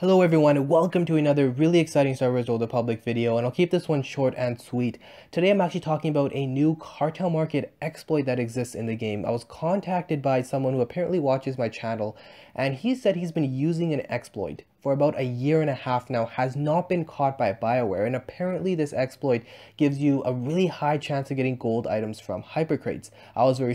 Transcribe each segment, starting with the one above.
Hello everyone and welcome to another really exciting Star Wars Old Republic video and I'll keep this one short and sweet. Today I'm actually talking about a new cartel market exploit that exists in the game. I was contacted by someone who apparently watches my channel and he said he's been using an exploit for about a year and a half now has not been caught by Bioware and apparently this exploit gives you a really high chance of getting gold items from hypercrates. I was very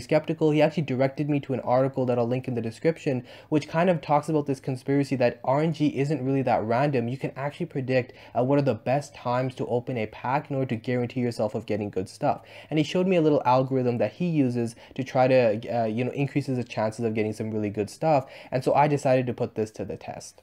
skeptical. He actually directed me to an article that I'll link in the description which kind of talks about this conspiracy that RNG isn't really that random. You can actually predict uh, what are the best times to open a pack in order to guarantee yourself of getting good stuff. And he showed me a little algorithm that he uses to try to uh, you know increases the chances of getting some really good stuff. And so I decided to put this to the test.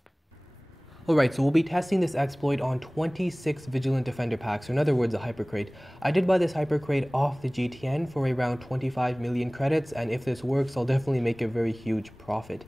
Alright, so we'll be testing this exploit on 26 Vigilant Defender packs, or in other words, a Hypercrate. I did buy this Hypercrate off the GTN for around 25 million credits, and if this works, I'll definitely make a very huge profit.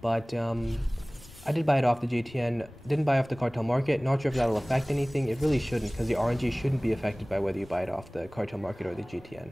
But um, I did buy it off the GTN, didn't buy off the cartel market, not sure if that'll affect anything. It really shouldn't, because the RNG shouldn't be affected by whether you buy it off the cartel market or the GTN.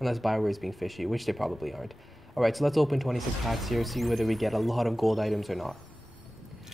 Unless Bioware is being fishy, which they probably aren't. Alright, so let's open 26 packs here, see whether we get a lot of gold items or not.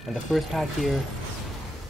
And the first pack here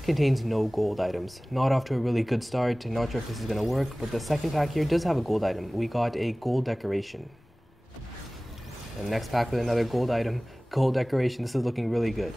contains no gold items. Not off to a really good start, not sure if this is going to work, but the second pack here does have a gold item. We got a gold decoration. And next pack with another gold item, gold decoration. This is looking really good.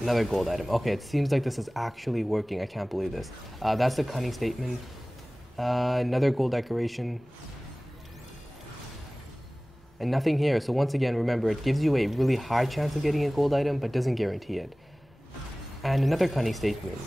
Another gold item. Okay, it seems like this is actually working. I can't believe this. Uh, that's the cunning statesman. Uh, another gold decoration. And nothing here. So once again, remember, it gives you a really high chance of getting a gold item, but doesn't guarantee it. And another cunning statesman.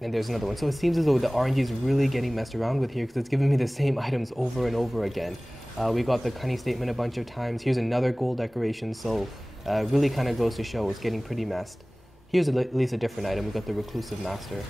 And there's another one. So it seems as though the RNG is really getting messed around with here because it's giving me the same items over and over again. Uh, we got the cunning statesman a bunch of times. Here's another gold decoration. So uh, really kind of goes to show it's getting pretty messed. Here's at least a different item. We got the reclusive master.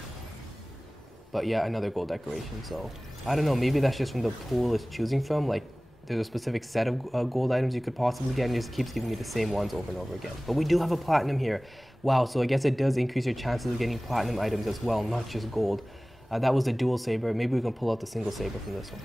But yeah, another gold decoration. So I don't know. Maybe that's just from the pool it's choosing from. Like there's a specific set of uh, gold items you could possibly get and it just keeps giving me the same ones over and over again. But we do have a platinum here. Wow, so I guess it does increase your chances of getting platinum items as well, not just gold. Uh, that was the dual saber. Maybe we can pull out the single saber from this one.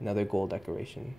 Another gold decoration.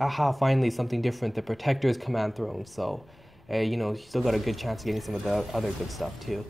Aha, finally something different. The Protector's Command Throne. So, uh, you know, you still got a good chance of getting some of the other good stuff too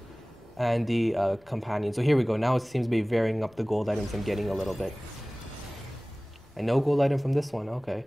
and the uh, companion. So here we go. Now it seems to be varying up the gold items I'm getting a little bit. And no gold item from this one. Okay.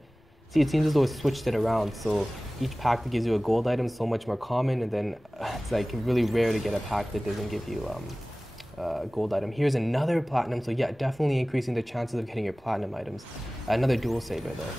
See, it seems as though it switched it around. So each pack that gives you a gold item is so much more common. And then it's like really rare to get a pack that doesn't give you um, a gold item. Here's another platinum. So yeah, definitely increasing the chances of getting your platinum items. Another dual saber though.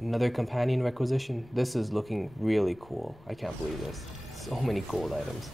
Another companion requisition. This is looking really cool. I can't believe this. So many gold items.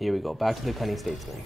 Here we go, back to the Cunning Statesman.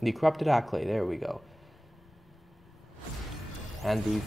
The Corrupted Acolyte, there we go. And the,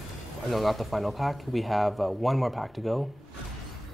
no, not the final pack, we have uh, one more pack to go.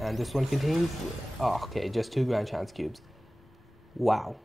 And this one contains, oh, okay, just two Grand Chance Cubes. Wow.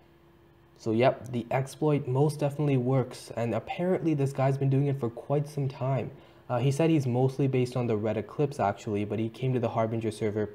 So yep, the exploit most definitely works, and apparently this guy's been doing it for quite some time. Uh, he said he's mostly based on the Red Eclipse actually, but he came to the Harbinger server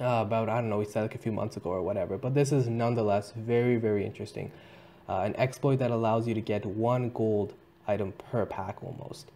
uh, about, I don't know, we said like a few months ago or whatever. But this is nonetheless very, very interesting. Uh, an exploit that allows you to get one gold item per pack almost.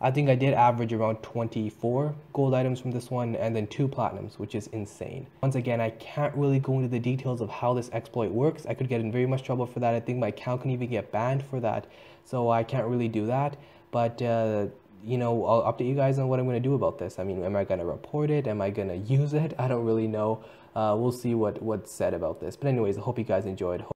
I think I did average around 24 gold items from this one and then two platinums, which is insane. Once again, I can't really go into the details of how this exploit works. I could get in very much trouble for that. I think my account can even get banned for that. So I can't really do that. But uh, you know, I'll update you guys on what I'm going to do about this. I mean, am I going to report it? Am I going to use it? I don't really know. Uh, we'll see what, what's said about this. But anyways, I hope you guys enjoyed.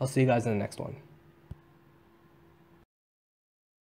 I'll see you guys in the next one.